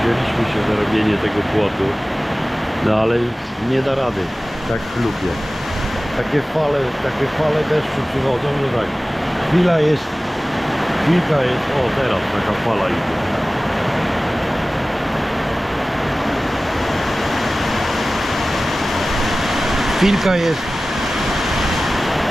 Wzięliśmy się za robienie tego płotu, no ale nie da rady, tak chlupie. Takie fale, takie fale deszczu przychodzą, że tak, chwila jest, chwilka jest, o teraz taka fala idzie. Chwilka jest,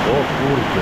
o kurczę.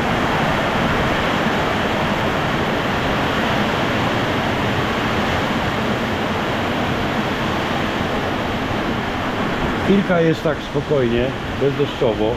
Chwilka jest tak spokojnie, bezdeszczowo.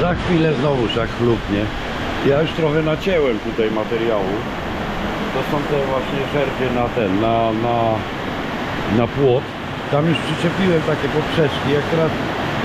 Za chwilę znowu tak chlupnie. Ja już trochę nacięłem tutaj materiału. To są te właśnie żerwie na ten, na, na, na płot. Tam już przyczepiłem takie poprzeczki. Jak teraz,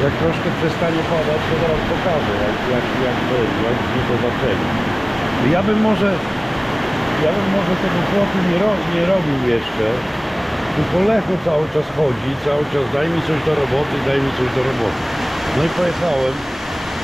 jak troszkę przestanie padać, to zaraz pokażę, jak, jak, jak, jak, jakśmy to zaczęli. Ja bym może, ja bym może tego płotu nie, ro, nie robił jeszcze. Tu po lechu cały czas chodzi, cały czas daj mi coś do roboty, daj mi coś do roboty. No i pojechałem,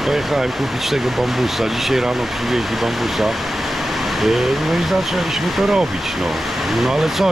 pojechałem kupić tego bambusa. Dzisiaj rano przywieźli bambusa. Yy, No i zaczęliśmy to robić, no. No ale co,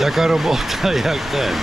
jaka robota, jak ten,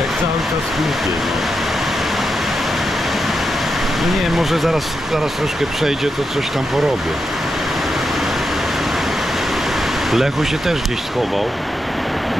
jak cały czas klupie, no. No nie, może zaraz, zaraz troszkę przejdzie, to coś tam porobię. Lechu się też gdzieś schował.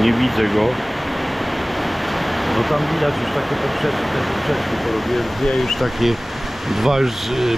Nie widzę go. No tam widać już takie poprzeczki, te poprzeczki porobiłem. Dwie już takie, dwa już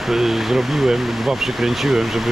p- zrobiłem, dwa przykręciłem, żeby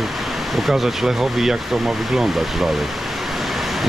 pokazać Lechowi jak to ma wyglądać dalej.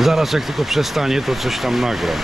Zaraz jak tylko przestanie, to coś tam nagram.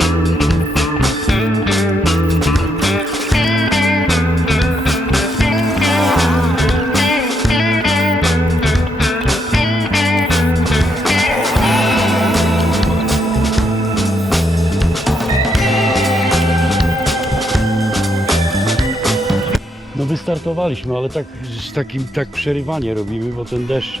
Wystartowaliśmy, ale tak z takim tak przerywanie robimy, bo ten deszcz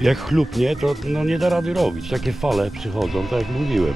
jak chlupnie, to no nie da rady robić. Takie fale przychodzą, tak jak mówiłem.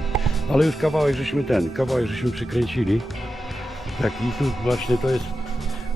Ale już kawałek żeśmy ten, kawałek żeśmy przykręcili. Taki tu właśnie to jest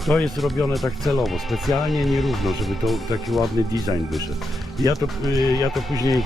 to jest robione tak celowo, specjalnie nierówno, żeby to taki ładny design wyszedł. Ja to, y, ja to później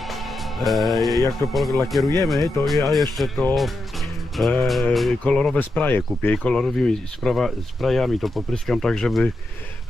e, jak to lakierujemy, to ja jeszcze to e, kolorowe spraye kupię i kolorowymi sprawa, sprayami to popryskam tak, żeby,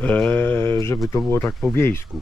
e, żeby to było tak po wiejsku.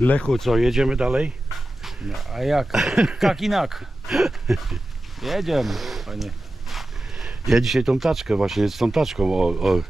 Lechu, co, jedziemy dalej? No, a jak? Kak inak. Jedziemy, panie. Ja dzisiaj tą taczkę właśnie z tą taczką o, o,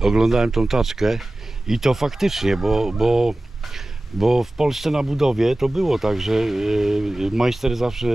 oglądałem tą taczkę i to faktycznie, bo, bo, bo w Polsce na budowie to było tak, że y, majster zawsze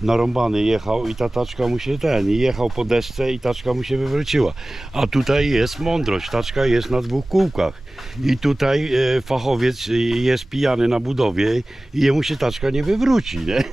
narąbany jechał i ta taczka mu się ten, i jechał po desce i taczka mu się wywróciła. A tutaj jest mądrość, taczka jest na dwóch kółkach i tutaj y, fachowiec jest pijany na budowie i jemu się taczka nie wywróci, nie?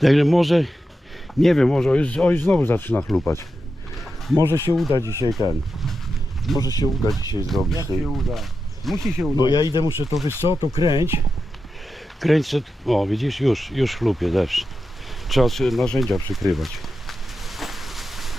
Także może, nie wiem, może już, o, już znowu zaczyna chlupać. Może się uda dzisiaj ten. Może się uda dzisiaj zrobić. Jak tej- się uda? Musi się udać. Bo ja idę, muszę to wiesz co, to kręć. Kręcę, o widzisz, już, już chlupie deszcz. Trzeba sobie narzędzia przykrywać.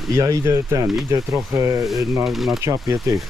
Ja idę ten, idę trochę y, na, na ciapie tych,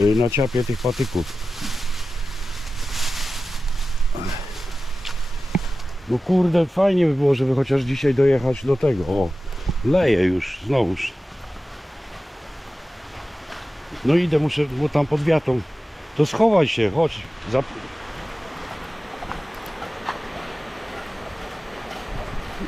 y, na ciapie tych patyków. No kurde, fajnie by było, żeby chociaż dzisiaj dojechać do tego. O, leje już, znowuż. No idę, muszę, bo tam pod wiatą. To schowaj się, chodź.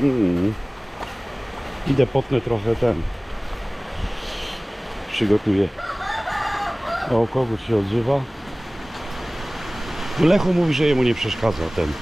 Mm. Idę potnę trochę ten. Przygotuję. O, kogut się odzywa. Lechu mówi, że jemu nie przeszkadza ten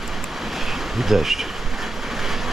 deszcz.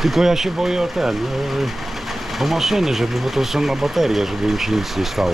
Tylko ja się boję o ten, yy, o maszyny, żeby, bo to są na baterie, żeby im się nic nie stało.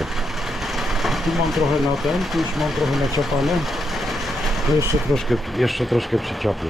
Tu mam trochę na ten, tu już mam trochę naciapane. To jeszcze troszkę, jeszcze troszkę przyczapię.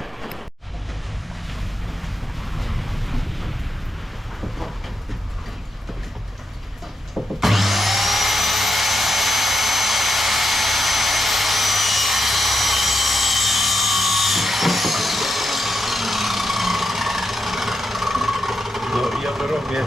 No ja to robię,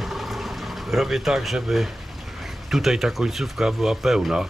robię tak, żeby tutaj ta końcówka była pełna,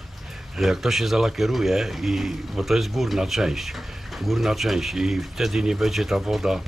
że jak to się zalakieruje, i, bo to jest górna część, górna część i wtedy nie będzie ta woda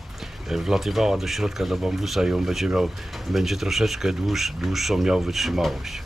e, wlatywała do środka do bambusa i on będzie miał, będzie troszeczkę dłuż, dłuższą miał wytrzymałość.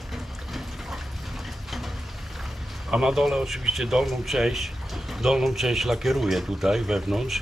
A na dole oczywiście dolną część, dolną część lakieruję tutaj wewnątrz,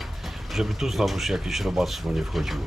żeby tu znowuż jakieś robactwo nie wchodziło.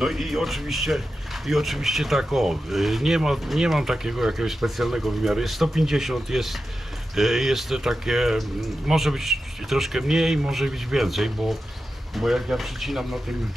No i oczywiście, i oczywiście tak o, y, nie, ma, nie mam takiego jakiegoś specjalnego wymiaru. Jest 150, jest, y, jest takie, mm, może być troszkę mniej, może być więcej, bo, bo jak ja przycinam na tym,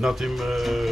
na tym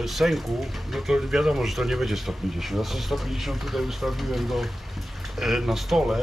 e, sęku, no to wiadomo, że to nie będzie 150. Ja sobie 150 tutaj ustawiłem do, e, na stole,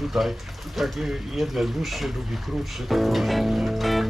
tutaj, takie jedne dłuższe, drugi krótszy. Tak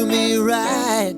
to me right.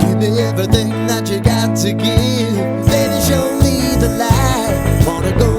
Give me everything that you got to give. Baby, show me the light. Wanna go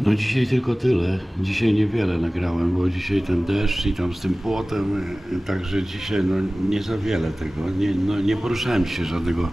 No dzisiaj tylko tyle. Dzisiaj niewiele nagrałem, bo dzisiaj ten deszcz i tam z tym płotem, y, także dzisiaj no, nie za wiele tego. Nie, no, nie poruszałem się żadnego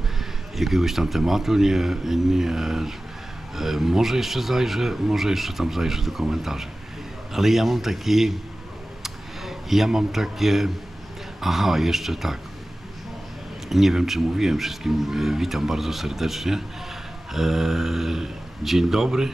jakiegoś tam tematu, nie, nie e, może jeszcze zajrzę, może jeszcze tam zajrzę do komentarzy. Ale ja mam taki, ja mam takie, aha, jeszcze tak. Nie wiem, czy mówiłem wszystkim, e, witam bardzo serdecznie. E, dzień dobry,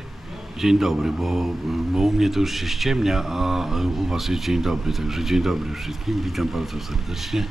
dzień dobry, bo, bo u mnie to już się ściemnia, a u Was jest dzień dobry, także dzień dobry wszystkim, witam bardzo serdecznie.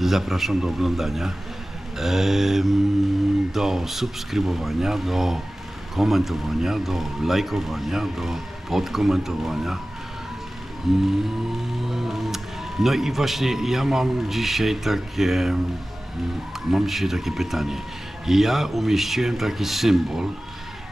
Zapraszam do oglądania, do subskrybowania, do komentowania, do lajkowania, do podkomentowania. Mm, No i właśnie ja mam dzisiaj takie, mm, mam dzisiaj takie pytanie. Ja umieściłem taki symbol,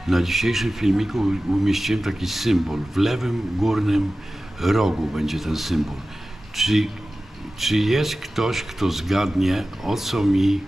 na dzisiejszym filmiku umieściłem taki symbol, w lewym górnym rogu będzie ten symbol. Czy, czy jest ktoś, kto zgadnie, o co mi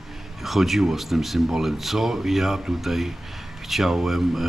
chodziło z tym symbolem, co ja tutaj chciałem e,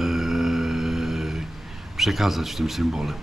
przekazać tym symbolem?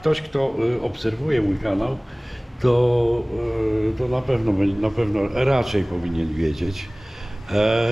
ktoś, kto y, obserwuje mój kanał, to, y, to na pewno na pewno raczej powinien wiedzieć. E,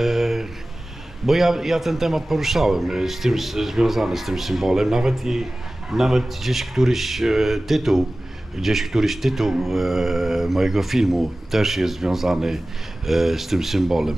Bo ja, ja ten temat poruszałem y, z tym związany z tym symbolem, nawet i nawet gdzieś któryś e, tytuł, gdzieś któryś tytuł e, mojego filmu też jest związany e, z tym symbolem.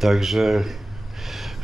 Także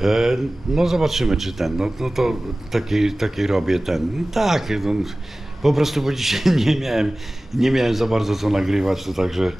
E, No zobaczymy, czy ten, no, no to taki, taki robię ten, no, tak, no, po prostu, bo dzisiaj nie miałem, nie miałem za bardzo co nagrywać, to także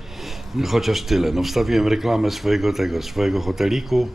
chociaż tyle, no wstawiłem reklamę swojego tego, swojego hoteliku,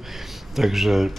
także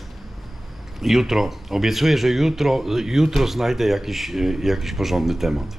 jutro, obiecuję, że jutro, jutro znajdę jakiś, e, jakiś porządny temat.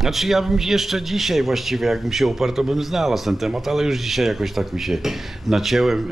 Znaczy ja bym jeszcze dzisiaj właściwie, jakbym się uparł, to bym znalazł ten temat, ale już dzisiaj jakoś tak mi się nacięłem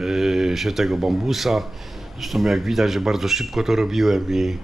yy, się tego bambusa. Zresztą jak widać, że bardzo szybko to robiłem i,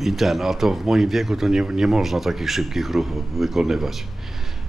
i ten, a to w moim wieku to nie, nie można takich szybkich ruchów wykonywać.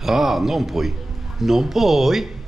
A, non puoi. Non puoi?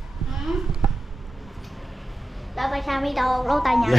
Baba kami dog lota nie.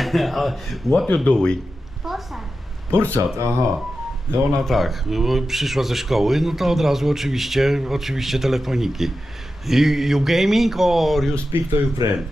What you doing? Posa. Pursat, aha. No ona tak, no, przyszła ze szkoły, no to od razu oczywiście, oczywiście telefoniki. You, you gaming or you speak to your friend?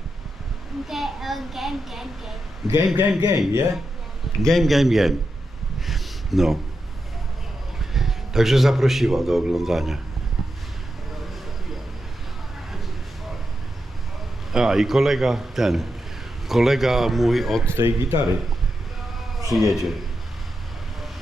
Game, uh, game, game, game. Game, game, game, yeah? Game, game, game. No. Także zaprosiła do oglądania. A i kolega ten, kolega mój od tej gitary przyjedzie.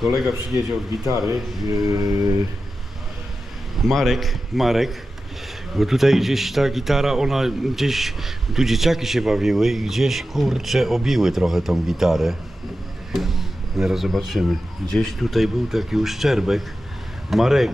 Kolega przyjedzie od gitary. Yy, Marek, Marek. Bo tutaj gdzieś ta gitara, ona gdzieś, tu dzieciaki się bawiły i gdzieś kurcze obiły trochę tą gitarę. Zaraz zobaczymy. Gdzieś tutaj był taki uszczerbek. Marek,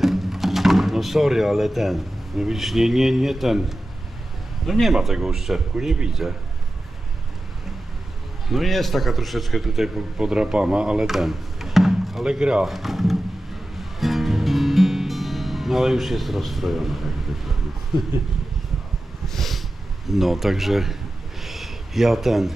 no sorry, ale ten, no widzisz, nie, nie, nie ten. No nie ma tego uszczerbku, nie widzę. No jest taka troszeczkę tutaj po- podrapana, ale ten, ale gra. No ale już jest rozstrojona jak zwykle. No także ja ten.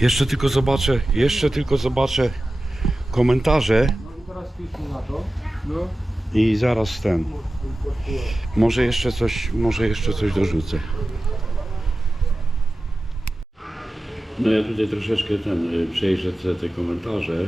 Jeszcze tylko zobaczę, jeszcze tylko zobaczę komentarze No teraz kliknij na to. No. i zaraz ten. Może jeszcze coś, może jeszcze coś dorzucę. No ja tutaj troszeczkę ten y, przejrzę te, te komentarze.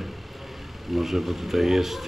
Może, bo tutaj jest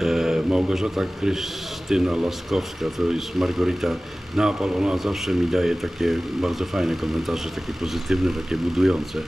e, Małgorzata Krystyna Laskowska, to jest Margarita Napal. Ona zawsze mi daje takie bardzo fajne komentarze, takie pozytywne, takie budujące.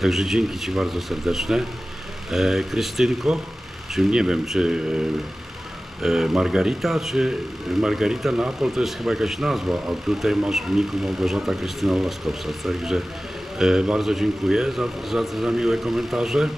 Także dzięki Ci bardzo serdeczne. E, Krystynko, czy nie wiem, czy e, e, Margarita, czy Margarita Napol to jest chyba jakaś nazwa, a tutaj masz w niku Małgorzata Krystyna Laskowska. Także bardzo dziękuję za, za, za miłe komentarze.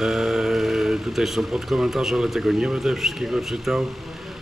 E, tutaj są podkomentarze, ale tego nie będę wszystkiego czytał.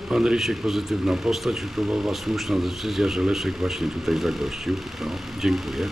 Pan Rysiek, pozytywna postać, YouTube'owa, słuszna decyzja, że Leszek właśnie tutaj zagościł. No, dziękuję.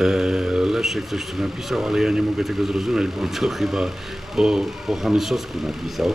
E, Leszek coś tu napisał, ale ja nie mogę tego zrozumieć, bo to chyba po, po Hanysowsku napisał.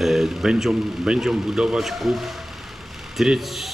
E, będą, będą budować kup tryc,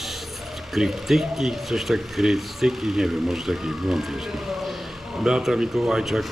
krytyki, coś tak krytyki, nie wiem, może taki błąd jest. Beata Mikołajczak,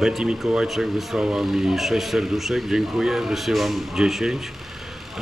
Betty Mikołajczak wysłała mi 6 serduszek, dziękuję, wysyłam 10.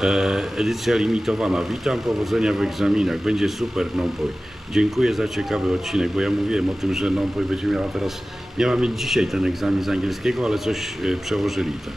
E, edycja limitowana. Witam, powodzenia w egzaminach. Będzie super Nompoj. Dziękuję za ciekawy odcinek, bo ja mówiłem o tym, że Nompoj będzie miała teraz, miała mieć dzisiaj ten egzamin z angielskiego, ale coś e, przełożyli tak.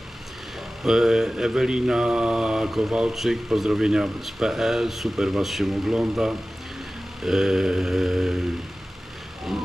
Ewelina Kowalczyk, pozdrowienia z PL, super Was się ogląda. E,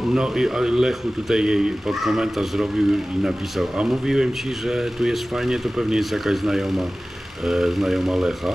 No i Lechu tutaj jej pod komentarz zrobił i napisał, a mówiłem Ci, że tu jest fajnie, to pewnie jest jakaś znajoma, e, znajoma Lecha.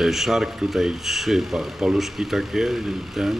E, Szark tutaj trzy pa, paluszki takie, ten.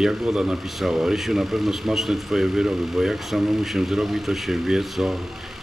Jagoda napisała, Rysiu, na pewno smaczne Twoje wyroby, bo jak samemu się zrobi, to się wie, co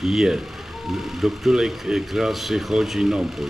je. Do której klasy chodzi Nopój?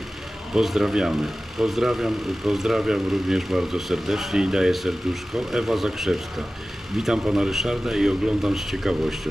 Pozdrawiamy. Pozdrawiam, pozdrawiam również bardzo serdecznie i daję serduszko. Ewa Zakrzewska. Witam Pana Ryszarda i oglądam z ciekawością.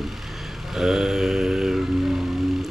Ehm,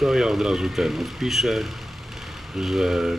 to ja od razu ten odpiszę, że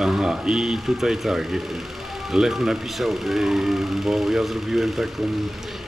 Aha, i tutaj tak, Lechu napisał, yy, bo ja zrobiłem taką,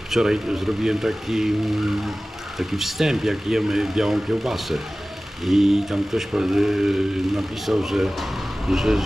wczoraj zrobiłem taki, taki wstęp, jak jemy białą kiełbasę. I tam ktoś yy, napisał, że, że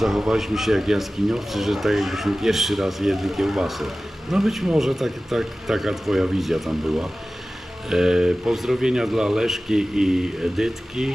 zachowaliśmy się jak jaskiniowcy, że tak jakbyśmy pierwszy raz jedli kiełbasę. No być może tak, tak, taka twoja wizja tam była. E, pozdrowienia dla Leszki i Edytki.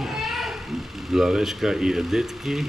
Dla Leszka i Edytki,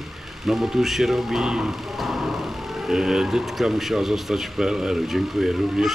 no bo tu już się robi, e, Edytka musiała zostać w PLR, dziękuję również,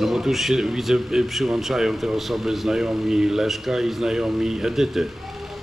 no bo tu już się widzę przyłączają te osoby znajomi Leszka i znajomi Edyty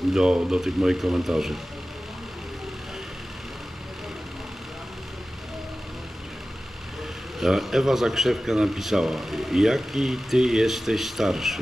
do, do tych moich komentarzy. Ewa Zakrzewka napisała, jaki ty jesteś starszy?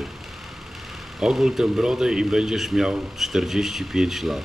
Ogól tę brodę i będziesz miał 45 lat.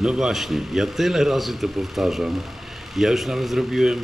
No właśnie, ja tyle razy to powtarzam. Ja już nawet zrobiłem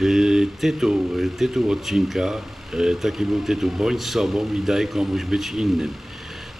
y, tytuł, y, tytuł odcinka, y, taki był tytuł Bądź sobą i daj komuś być innym.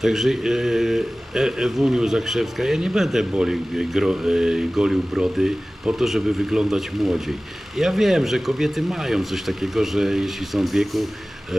Także y, e, Ewuniu Zakrzewska, ja nie będę bolił, gro, y, golił brody po to, żeby wyglądać młodziej. Ja wiem, że kobiety mają coś takiego, że jeśli są w wieku e,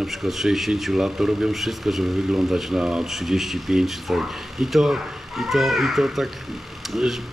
na przykład 60 lat, to robią wszystko, żeby wyglądać na 35 czy tak. I to, i to, i to tak,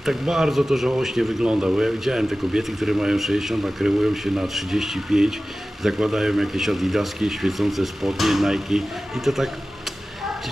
tak bardzo to żałośnie wygląda, bo ja widziałem te kobiety, które mają 60, a kreują się na 35, zakładają jakieś adidaskie świecące spodnie, Nike i to tak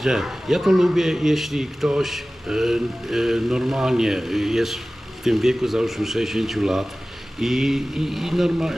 że ja to lubię, jeśli ktoś e, e, normalnie jest w tym wieku, załóżmy 60 lat i, i, i, norma,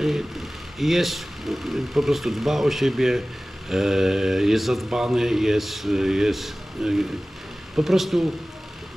i jest, po prostu dba o siebie, e, jest zadbany, jest, jest po prostu,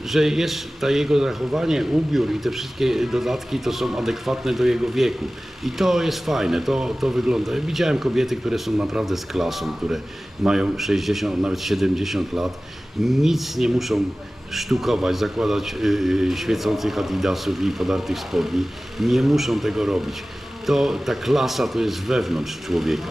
że jest ta jego zachowanie, ubiór i te wszystkie dodatki to są adekwatne do jego wieku. I to jest fajne, to, to wygląda. Widziałem kobiety, które są naprawdę z klasą, które mają 60, nawet 70 lat, nic nie muszą sztukować, zakładać yy, świecących adidasów i podartych spodni. Nie muszą tego robić. To, ta klasa to jest wewnątrz człowieka.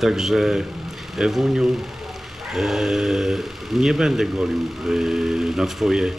Także Ewuniu, nie będę golił e, na twoje, e,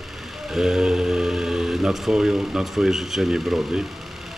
na, twoją, na twoje życzenie brody.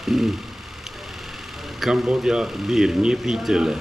Cambodia Beer, nie pij tyle.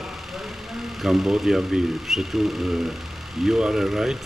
Cambodia Beer, przytu, e, you are right?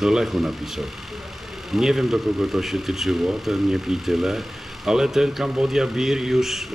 Do Lechu napisał. Nie wiem do kogo to się tyczyło, ten nie pij tyle, ale ten Cambodia Beer już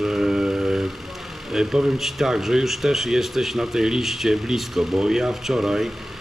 e, e, powiem Ci tak, że już też jesteś na tej liście blisko, bo ja wczoraj e,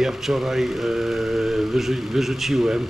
ja wczoraj e, wyrzu, wyrzuciłem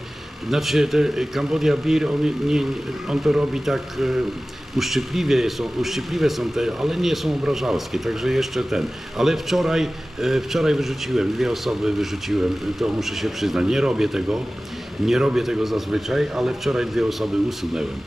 znaczy te Cambodia Beer on, nie, on to robi tak e, uszczypliwie są, uszczypliwe są te, ale nie są obrażalskie, także jeszcze ten. Ale wczoraj, e, wczoraj wyrzuciłem, dwie osoby wyrzuciłem, to muszę się przyznać. Nie robię tego, nie robię tego zazwyczaj, ale wczoraj dwie osoby usunęłem.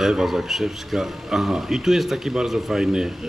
Ewa Zakrzewska. Aha, i tu jest taki bardzo fajny. e,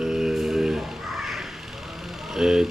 e,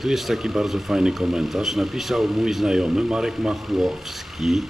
tu jest taki bardzo fajny komentarz. Napisał mój znajomy Marek Machłowski.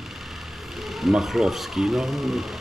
Machlowski. No,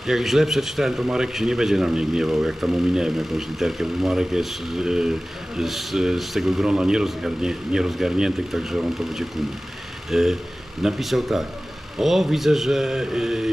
jak źle przeczytałem, to Marek się nie będzie na mnie gniewał, jak tam ominąłem jakąś literkę, bo Marek jest e, z, z tego grona nierozgarnie, nierozgarniętych, także on to będzie kumał. E, Napisał tak. O, widzę, że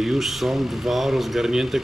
już są dwa rozgarnięte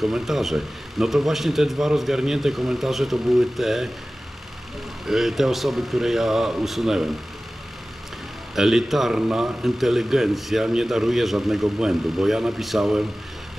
komentarze. No to właśnie te dwa rozgarnięte komentarze to były te, te osoby, które ja usunęłem. Elitarna inteligencja nie daruje żadnego błędu, bo ja napisałem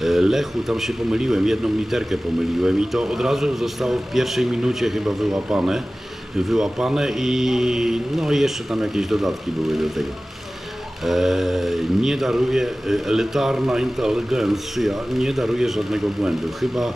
e, Lechu, tam się pomyliłem, jedną literkę pomyliłem i to od razu zostało w pierwszej minucie chyba wyłapane, wyłapane i no jeszcze tam jakieś dodatki były do tego. E, nie daruje, e, elitarna inteligencja nie daruje żadnego błędu. Chyba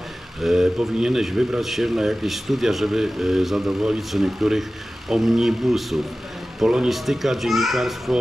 powinieneś wybrać się na jakieś studia, żeby e, zadowolić co niektórych omnibusów. Polonistyka, dziennikarstwo,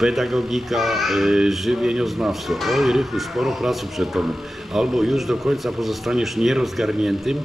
pedagogika, e, żywienioznawstwo. Oj Rychu, sporo pracy przed tobą. Albo już do końca pozostaniesz nierozgarniętym,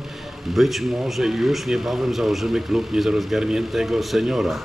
być może już niebawem założymy klub nierozgarniętego seniora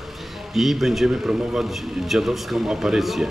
i będziemy promować dziadowską aparycję.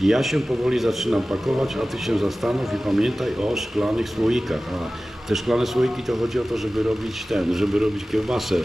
Ja się powoli zaczynam pakować, a ty się zastanów i pamiętaj o szklanych słoikach. A te szklane słoiki to chodzi o to, żeby robić ten, żeby robić kiełbasę e,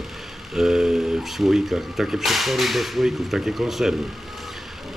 w słoikach i takie przetwory do słoików, takie konserwy.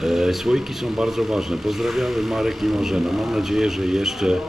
E, Słoiki są bardzo ważne. Pozdrawiamy Marek i Marzena. Mam nadzieję, że jeszcze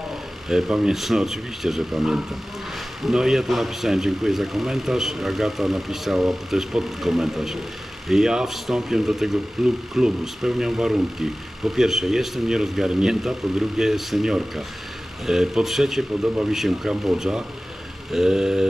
e, pamiętam. No oczywiście, że pamiętam. No i ja tu napisałem dziękuję za komentarz. Agata napisała, to jest podkomentarz. Ja wstąpię do tego klub, klubu, spełniam warunki. Po pierwsze, jestem nierozgarnięta, po drugie, seniorka. E, Po trzecie, podoba mi się Kambodża. E,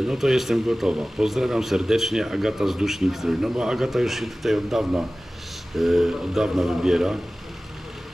No to jestem gotowa. Pozdrawiam serdecznie, Agata z Dusznik Zdrój. No bo Agata już się tutaj od dawna, e, od dawna wybiera.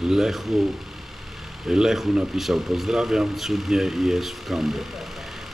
Lechu, Lechu napisał pozdrawiam, cudnie jest w Kambo.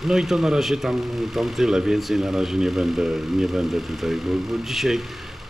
No i to na razie tam, tam tyle, więcej na razie nie będę, nie będę tutaj, bo, bo dzisiaj,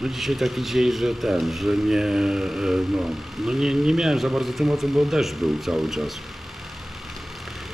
no dzisiaj taki dzień, że ten, że nie, no, no nie, nie miałem za bardzo tematu, bo deszcz był cały czas.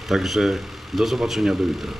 Także do zobaczenia do jutra.